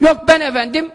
Yok ben efendim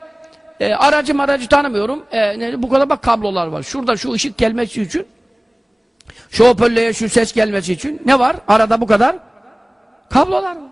e, aracı tanımıyorum. E, ne- bu kadar bak kablolar var. Şurada şu ışık gelmesi için şu hoparlöre şu ses gelmesi için ne var? Arada bu kadar kablolar var.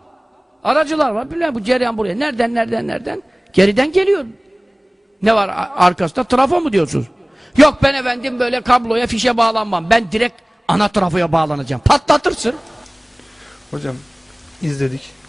Aracılar var. Bilmem bu cereyan buraya. Nereden nereden nereden? Geriden geliyor. Ne var arkasında? Trafo mu diyorsunuz? Yok ben efendim böyle kabloya fişe bağlanmam. Ben direkt ana trafoya bağlanacağım. Patlatırsın. Hocam izledik.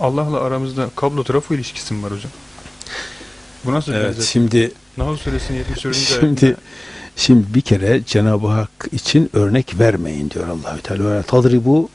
Allah'la aramızda kablo trafo ilişkisi mi var hocam? Bu nasıl Evet benzet? şimdi Nahl suresinin 74. şimdi şimdi bir kere Cenab-ı Hak için örnek vermeyin diyor Allahü Teala. Tadribu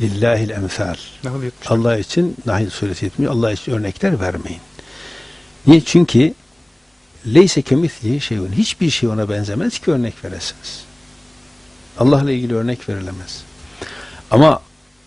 lillahil emsal. 70. Allah için Nahl suresi 70 Allah için örnekler vermeyin. Niye? Çünkü leyse kemislihi şeyun. Hiçbir şey ona benzemez ki örnek veresiniz. Allah'la ilgili örnek verilemez. Ama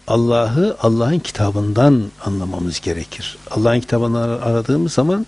Allah'ı Allah'ın kitabından anlamamız gerekir. Allah'ın kitabından ar- aradığımız zaman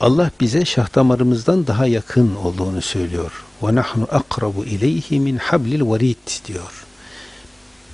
Allah bize şah damarımızdan daha yakın olduğunu söylüyor. Ve nahnu akrabu ileyhi min hablil varid diyor.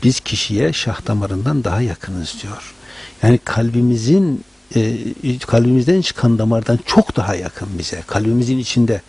Biz kişiye şah damarından daha yakınız diyor. Yani kalbimizin e, kalbimizden çıkan damardan çok daha yakın bize. Kalbimizin içinde.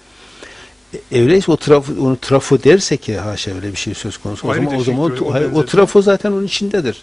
E, Öyleyse o trafo, onu trafo derse ki haşa öyle bir şey söz konusu. O Ayrı zaman o zaman o o, o trafo zaten onun içindedir.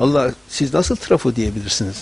Allah siz nasıl trafo diyebilirsiniz?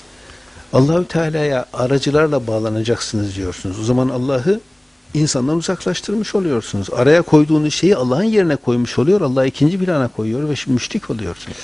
Allahü Teala'ya aracılarla bağlanacaksınız diyorsunuz. O zaman Allah'ı insandan uzaklaştırmış oluyorsunuz. Araya koyduğunuz şeyi Allah'ın yerine koymuş oluyor. Allah ikinci plana koyuyor ve müşrik oluyorsunuz.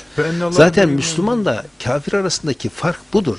Zaten bir- Müslümanla kafir arasındaki fark budur.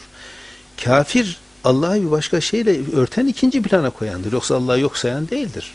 Kafir Allah'ı bir başka şeyle örten ikinci plana koyandır. Yoksa Allah'ı yok sayan değildir.